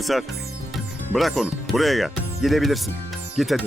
Komiser, bırak onu. Buraya gel. Gidebilirsin. Git hadi.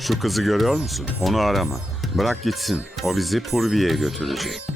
Şu kızı görüyor musun? Onu arama. Bırak gitsin. O bizi Purvi'ye götürecek.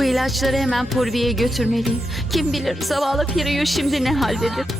Bu ilaçları hemen Purvi'ye götürmeliyim. Kim bilir zavallı Piriyu şimdi ne haldedir.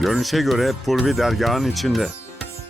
Görünüşe göre Purvi dergahın içinde.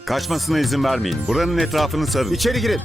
Kaçmasına izin vermeyin. Buranın etrafını sarın. İçeri girin.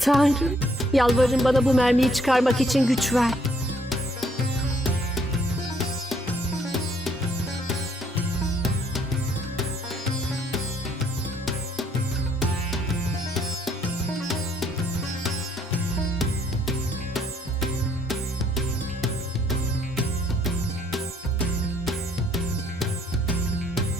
Tanrım, yalvarırım bana bu mermiyi çıkarmak için güç ver.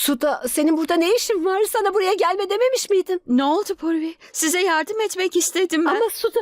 Suda, senin burada ne işin var? Sana buraya gelme dememiş miydim? Ne oldu Purvi? Size yardım etmek istedim ben. Ama Suda...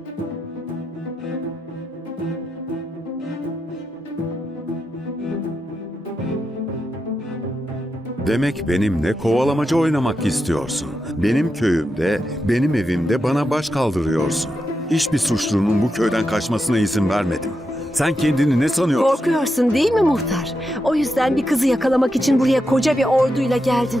Demek benimle kovalamacı oynamak istiyorsun. Benim köyümde, benim evimde bana baş kaldırıyorsun. Hiçbir suçlunun bu köyden kaçmasına izin vermedim. Sen kendini ne sanıyorsun? Korkuyorsun değil mi muhtar? O yüzden bir kızı yakalamak için buraya koca bir orduyla geldin.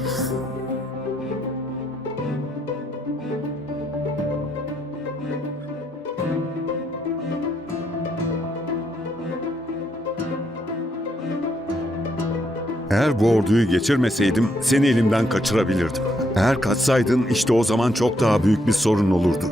Bu orduyu geçirmeseydim seni elimden kaçırabilirdim. Eğer kaçsaydın işte o zaman çok daha büyük bir sorun olurdu.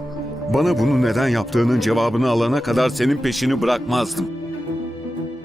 Bana bunu neden yaptığının cevabını alana kadar senin peşini bırakmazdım.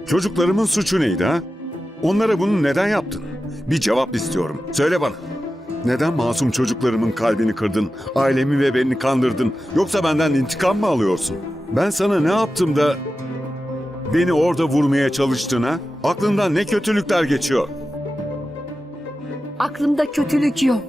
Çocuklarımın suçu neydi ha? Onlara bunu neden yaptın? Bir cevap istiyorum. Söyle bana. Neden masum çocuklarımın kalbini kırdın, ailemi ve beni kandırdın, yoksa benden intikam mı alıyorsun? Ben sana ne yaptım da beni orada vurmaya çalıştın ha? Aklından ne kötülükler geçiyor? Aklımda kötülük yok.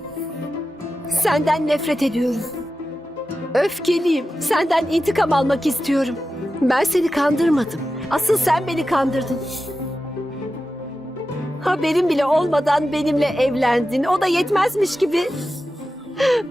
Senden nefret ediyorum. Öfkeliyim. Senden intikam almak istiyorum. Ben seni kandırmadım. Asıl sen beni kandırdın. Haberin bile olmadan benimle evlendin. O da yetmezmiş gibi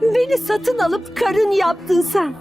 beni satın alıp karın yaptın sen.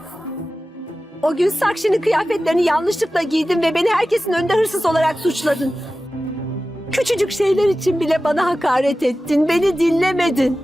O gün Sakşi'nin kıyafetlerini yanlışlıkla giydin ve beni herkesin önünde hırsız olarak suçladın. Küçücük şeyler için bile bana hakaret ettin, beni dinlemedin.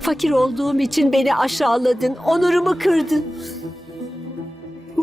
Fakir olduğum için beni aşağıladın, onurumu kırdın.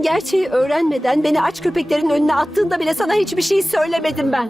Gerçeği öğrenmeden beni aç köpeklerin önüne attığında bile sana hiçbir şey söylemedim ben.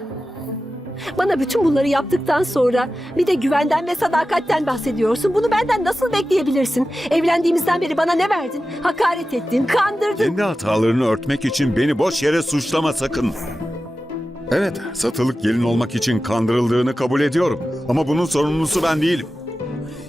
Bana bütün bunları yaptıktan sonra bir de güvenden ve sadakatten bahsediyorsun. Bunu benden nasıl bekleyebilirsin? Evlendiğimizden beri bana ne verdin? Hakaret ettin, kandırdın. Kendi hatalarını örtmek için beni boş yere suçlama sakın. Evet, satılık gelin olmak için kandırıldığını kabul ediyorum. Ama bunun sorumlusu ben değilim.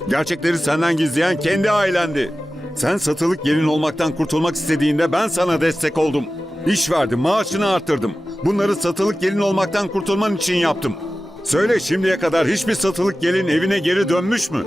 Gerçekleri senden gizleyen kendi ailendi. Sen satılık gelin olmaktan kurtulmak istediğinde ben sana destek oldum. İş verdim, maaşını arttırdım. Bunları satılık gelin olmaktan kurtulman için yaptım. Söyle şimdiye kadar hiçbir satılık gelin evine geri dönmüş mü?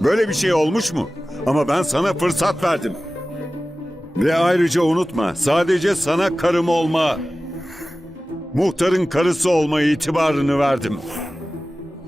Böyle bir şey olmuş mu? Ama ben sana fırsat verdim. Ve ayrıca unutma, sadece sana karım olma, muhtarın karısı olma itibarını verdim.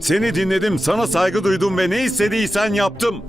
Seni dinledim, sana saygı duydum ve ne istediysen yaptım.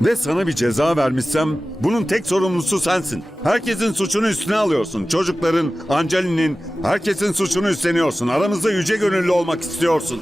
Ve sana bir ceza vermişsem bunun tek sorumlusu sensin. Herkesin suçunu üstüne alıyorsun. Çocukların, Angelin'in, herkesin suçunu üstleniyorsun. Aramızda yüce gönüllü olmak istiyorsun.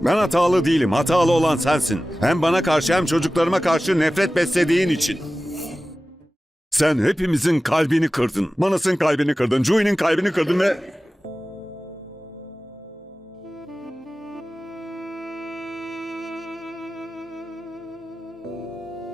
Ben hatalı değilim. Hatalı olan sensin. Hem bana karşı hem çocuklarıma karşı nefret beslediğin için. Sen hepimizin kalbini kırdın. Manas'ın kalbini kırdın. Jui'nin kalbini kırdın ve...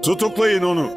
Tutuklayın onu.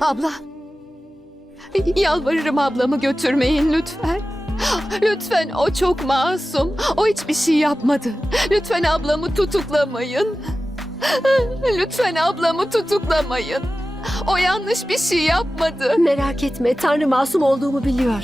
Abla. Yalvarırım ablamı götürmeyin lütfen. Lütfen o çok masum. O hiçbir şey yapmadı. Lütfen ablamı tutuklamayın. Lütfen ablamı tutuklamayın. O yanlış bir şey yapmadı. Merak etme, Tanrı masum olduğumu biliyor.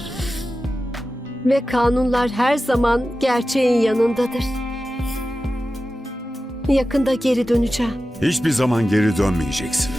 Ve kanunlar her zaman gerçeğin yanındadır. Yakında geri döneceğim. Hiçbir zaman geri dönmeyeceksin.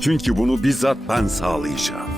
Çünkü bunu bizzat ben sağlayacağım.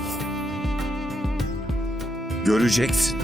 Göreceksin.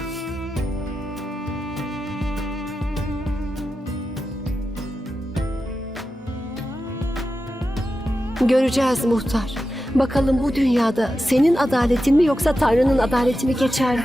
Göreceğiz muhtar. Bakalım bu dünyada senin adaletin mi yoksa Tanrı'nın adaleti mi geçer mi?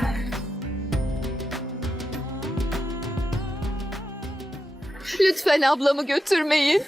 Lütfen ablamı götürmeyin.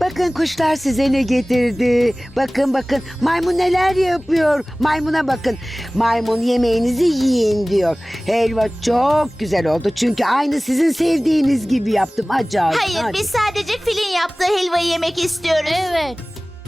Bakın kuşlar size ne getirdi. Bakın bakın maymun neler yapıyor. Maymuna bakın. Maymun yemeğinizi yiyin diyor. Helva çok güzel oldu. Çünkü aynı sizin sevdiğiniz gibi yaptım. Acayip. Hayır acayip. biz sadece filin yaptığı helvayı yemek istiyoruz. Evet.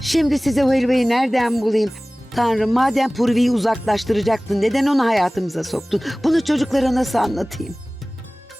Şimdi size o helvayı nereden bulayım? Tanrım madem Purvi'yi uzaklaştıracaktın neden onu hayatımıza soktun? Bunu çocuklara nasıl anlatayım?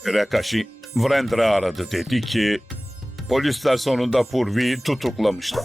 Rakashi Vrendra aradı dedi ki polisler sonunda Purvi'yi tutuklamışlar.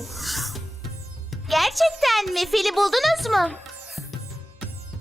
Gerçekten mi? Fili buldunuz mu?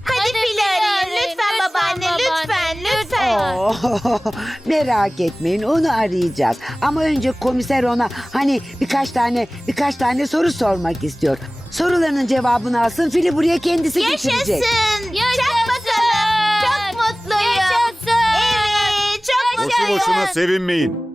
Hadi, Fili arayın. Lütfen, babaanne, lütfen, lütfen. Oh, merak etmeyin onu arayacağız. Ama önce komiser ona hani birkaç tane birkaç tane soru sormak istiyor. Sorularının cevabını alsın Fili buraya kendisi getirecek. Yaşasın. Çak bakalım. Çok mutluyum. Yaşasın. Evet, çok Boşu mutluyum. boşuna sevinmeyin.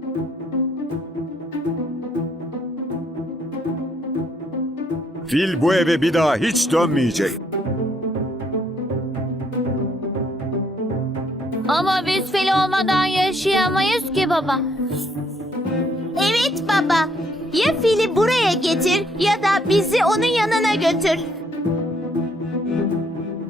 Fil bu eve bir daha hiç dönmeyecek. Ama biz fil olmadan yaşayamayız ki baba. Evet baba. Ya fili buraya getir ya da bizi onun yanına götür.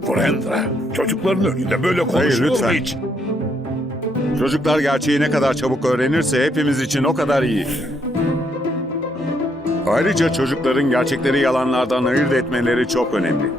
Vrendra, çocukların önünde böyle konuşulur mu lütfen. hiç? Çocuklar gerçeği ne kadar çabuk öğrenirse hepimiz için o kadar iyi. Ayrıca çocukların gerçekleri yalanlardan ayırt etmeleri çok önemli.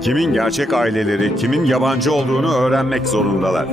Kimin gerçek aileleri, kimin yabancı olduğunu öğrenmek zorundalar.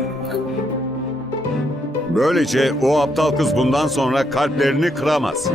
Böylece o aptal kız bundan sonra kalplerini kıramaz.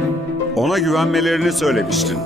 Ona güvenmelerini söylemiştin.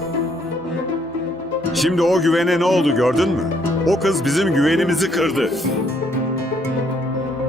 Şimdi o güvene ne oldu gördün mü? O kız bizim güvenimizi kırdı.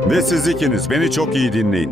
Ve siz ikiniz beni çok iyi dinleyin.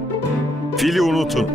Fil'i unutun.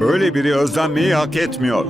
Öyle biri özlenmeyi hak etmiyor.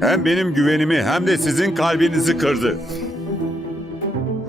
Hem benim güvenimi hem de sizin kalbinizi kırdı.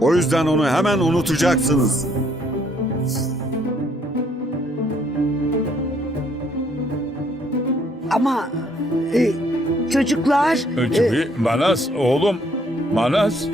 O yüzden onu hemen unutacaksınız. Ama e, çocuklar... e, Çünkü Manas, oğlum, Manas.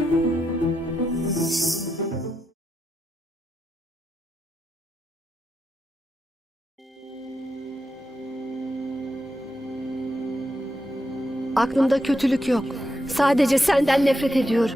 Aklımda kötülük yok. Sadece senden nefret ediyorum.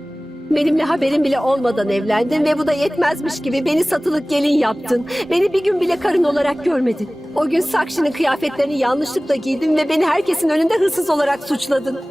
Benimle haberin bile olmadan evlendin ve bu da yetmezmiş gibi beni satılık gelin yaptın. Beni bir gün bile karın olarak görmedin. O gün Sakşi'nin kıyafetlerini yanlışlıkla giydin ve beni herkesin önünde hırsız olarak suçladın.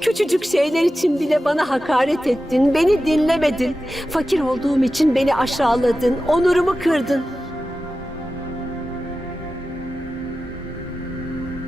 Küçücük şeyler için bile bana hakaret ettin, beni dinlemedin. Fakir olduğum için beni aşağıladın, onurumu kırdın.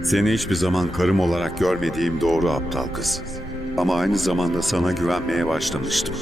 Seni hiçbir zaman karım olarak görmediğim doğru aptal kız. Ama aynı zamanda sana güvenmeye başlamıştım.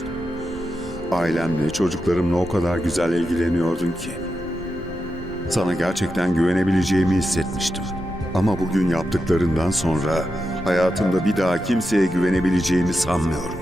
Ailemle, çocuklarımla o kadar güzel ilgileniyordun ki. Sana gerçekten güvenebileceğimi hissetmiştim. Ama bugün yaptıklarından sonra hayatımda bir daha kimseye güvenebileceğimi sanmıyorum.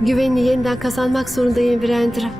Güvenini yeniden kazanmak zorundayım Virendra.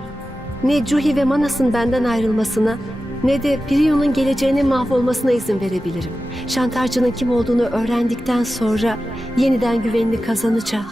Ne Juhi ve Manas'ın benden ayrılmasına ne de Priyu'nun geleceğinin mahvolmasına izin verebilirim. Şantajcının kim olduğunu öğrendikten sonra yeniden güvenini kazanacağım.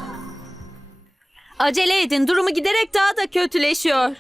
Acele edin. Durumu giderek daha da kötüleşiyor.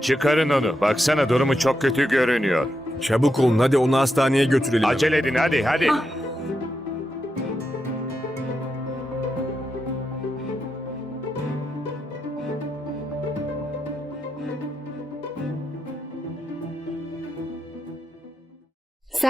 Çıkarın onu. Baksana durumu çok kötü görünüyor. Çabuk olun hadi onu hastaneye götürelim. Acele edin hadi hadi.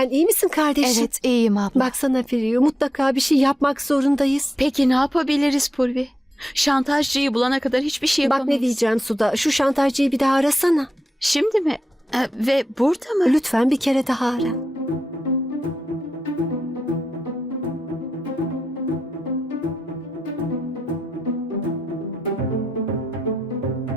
Sen iyi misin kardeşim? Evet iyiyim abla. Baksana Priyu mutlaka bir şey yapmak zorundayız. Peki ne yapabiliriz Purvi? Şantajcıyı bulana kadar hiçbir şey Bak yapamayız. ne diyeceğim Suda. Şu şantajcıyı bir daha arasana. Şimdi mi? Ee, ve burada mı? Lütfen bir kere daha ara.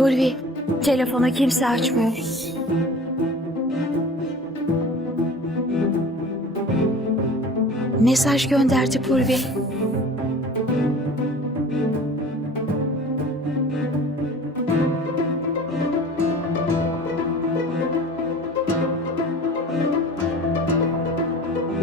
Purvi, telefonu kimse açmıyor. Mesaj gönderdi Purvi.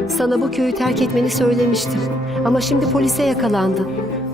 Sana bu köyü terk etmeni söylemiştim. Ama şimdi polise yakalandın.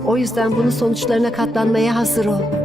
O yüzden bunun sonuçlarına katlanmaya hazır ol.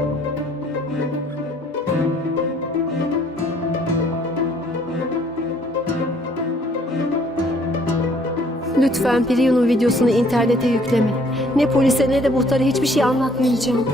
Lütfen Priyu'nun videosunu internete yükleme. Ne polise ne de muhtara hiçbir şey anlatmayacağım.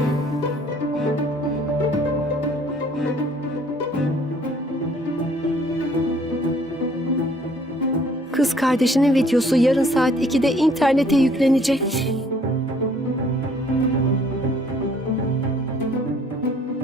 Kız kardeşinin videosu yarın saat 2'de internete yüklenecek.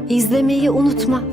İzlemeyi unutma.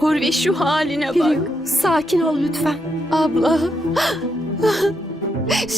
Purvi şu haline bak. Priyu, sakin ol lütfen. Abla.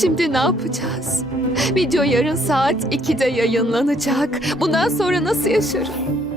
Şimdi ne yapacağız? Video yarın saat 2'de yayınlanacak. Bundan sonra nasıl yaşarım?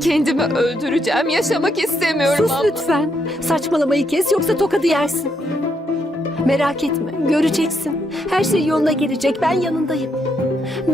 Kendimi öldüreceğim. Yaşamak istemiyorum Sus abla. lütfen. Saçmalamayı kes yoksa tokadı yersin. Merak etme, göreceksin. Her şey yoluna girecek, ben yanındayım.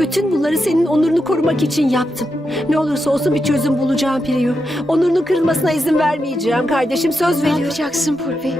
Bütün bunları senin onurunu korumak için yaptım. Ne olursa olsun bir çözüm bulacağım Priyu. Onurunun kırılmasına izin vermeyeceğim kardeşim, söz Ne veriyorum. yapacaksın Purvi?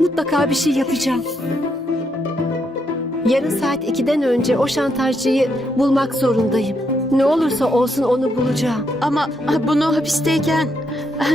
Mutlaka bir şey yapacağım. Yarın saat 2'den önce o şantajcıyı bulmak zorundayım. Ne olursa olsun onu bulacağım. Ama bunu hapisteyken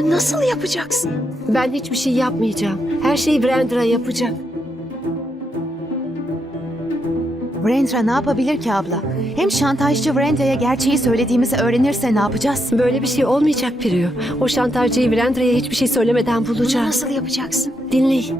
nasıl yapacaksın? Ben hiçbir şey yapmayacağım. Her şeyi Brandra yapacak. Brenda ne yapabilir ki abla? Hem şantajcı Brenda'ya gerçeği söylediğimizi öğrenirse ne yapacağız? Böyle bir şey olmayacak Priyo. O şantajcıyı Brandra'ya hiçbir şey söylemeden Bunu bulacağım. nasıl yapacaksın? Dinleyin.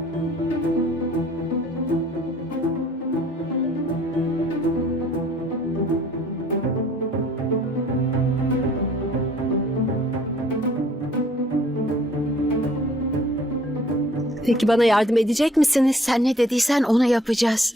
Peki bana yardım edecek misiniz? Sen ne dediysen onu yapacağız.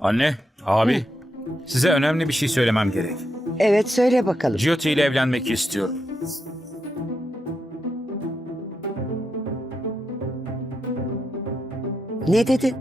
Anne, abi, size önemli bir şey söylemem gerek. Evet söyle bakalım. Jyoti ile evlenmek istiyorum. Ne dedin?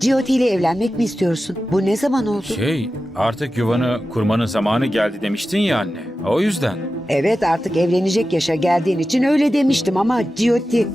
Giotti ile evlenmek mi istiyorsun? Bu ne zaman oldu? Şey, artık yuvanı kurmanın zamanı geldi demiştin ya anne. O yüzden. Evet artık evlenecek yaşa geldiğin için öyle demiştim ama Giotti...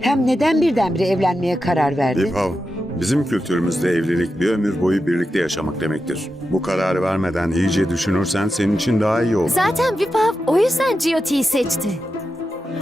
Hem neden birdenbire evlenmeye karar verdi? Vipav, bizim kültürümüzde evlilik bir ömür boyu birlikte yaşamak demektir. Bu kararı vermeden iyice düşünürsen senin için daha iyi olur. Zaten Vipav o yüzden Jyoti'yi seçti.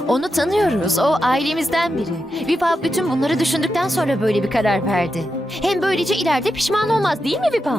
Onu tanıyoruz. O ailemizden biri. Vipav bütün bunları düşündükten sonra böyle bir karar verdi. Hem böylece ileride pişman olmaz değil mi Vipav?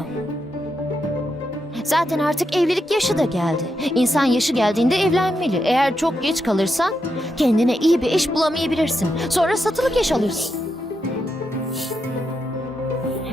Zaten artık evlilik yaşı da geldi. İnsan yaşı geldiğinde evlenmeli. Eğer çok geç kalırsan kendine iyi bir eş bulamayabilirsin. Sonra satılık eş alırsın.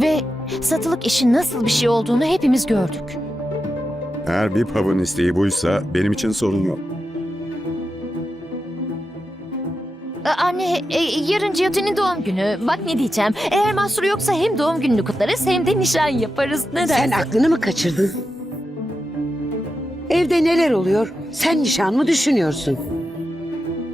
Ve satılık işin nasıl bir şey olduğunu hepimiz gördük. Eğer Vipav'ın isteği buysa benim için sorun yok. Ee, Anne, e, yarın Cihat'ın doğum günü. Bak ne diyeceğim. Eğer mahsuru yoksa hem doğum gününü kutlarız hem de nişan yaparız. Ne dersin? Sen aklını mı kaçırdın? Evde neler oluyor? Sen nişan mı düşünüyorsun?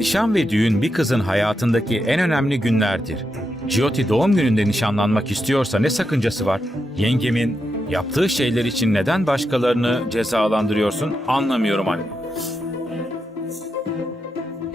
Nişan ve düğün bir kızın hayatındaki en önemli günlerdir. Jyoti doğum gününde nişanlanmak istiyorsa ne sakıncası var? Yengemin yaptığı şeyler için neden başkalarını cezalandırıyorsun anlamıyorum anne.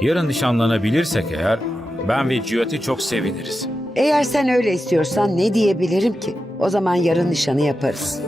Yarın nişanlanabilirsek eğer ben ve Jyoti çok seviniriz. Eğer sen öyle istiyorsan ne diyebilirim ki? O zaman yarın nişanı yaparız.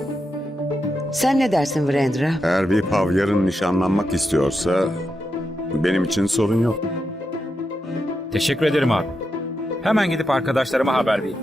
Sen ne dersin Vrendra? Eğer Vipav yarın nişanlanmak istiyorsa benim için sorun yok. Teşekkür ederim abi. Hemen gidip arkadaşlarıma haber vereyim.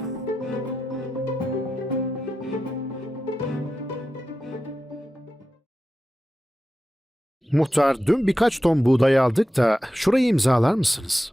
Muhtar dün birkaç ton buğday aldık da şurayı imzalar mısınız?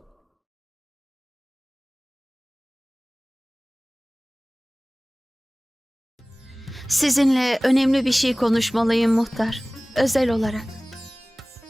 Sizinle önemli bir şey konuşmalıyım muhtar. Özel olarak.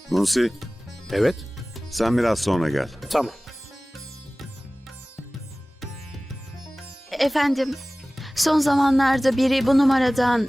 Musi, Evet. sen biraz sonra gel. Tamam. Efendim, son zamanlarda biri bu numaradan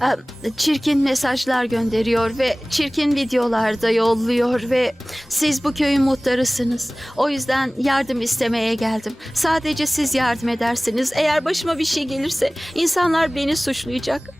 e, çirkin mesajlar gönderiyor ve çirkin videolar da yolluyor ve siz bu köyün muhtarısınız. O yüzden yardım istemeye geldim. Sadece siz yardım edersiniz. Eğer başıma bir şey gelirse insanlar beni suçlayacak.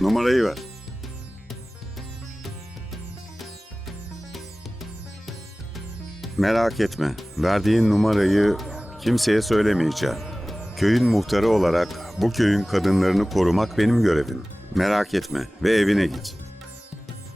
Numarayı ver. Merak etme. Verdiğin numarayı kimseye söylemeyeceğim. Köyün muhtarı olarak bu köyün kadınlarını korumak benim görevim. Merak etme ve evine git.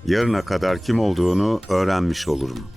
Yarına kadar kim olduğunu öğrenmiş olurum.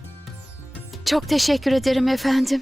Çok teşekkür ederim efendim.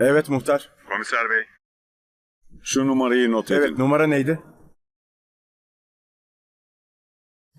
Evet muhtar. Komiser bey. Şu numarayı not edin. Evet numara neydi?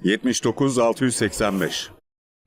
79 685.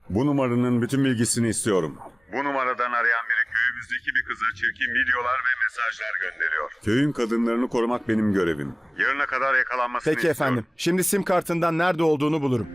Bu numaranın bütün bilgisini istiyorum. Bu numaradan arayan biri köyümüzdeki bir kıza çirkin videolar ve mesajlar gönderiyor. Köyün kadınlarını korumak benim görevim. Yarına kadar yakalanmasını Peki efendim. Şimdi sim kartından nerede olduğunu bulurum.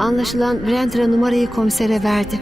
Anlaşılan Brandra numarayı komisere verdi.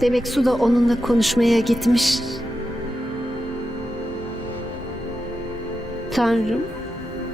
Demek Su da onunla konuşmaya gitmiş. Tanrım,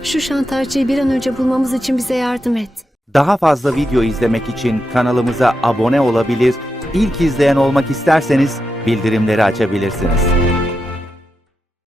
Şu şantajcıyı bir an önce bulmamız için bize yardım et. Daha fazla video izlemek için kanalımıza abone olabilir, ilk izleyen olmak isterseniz bildirimleri açabilirsiniz.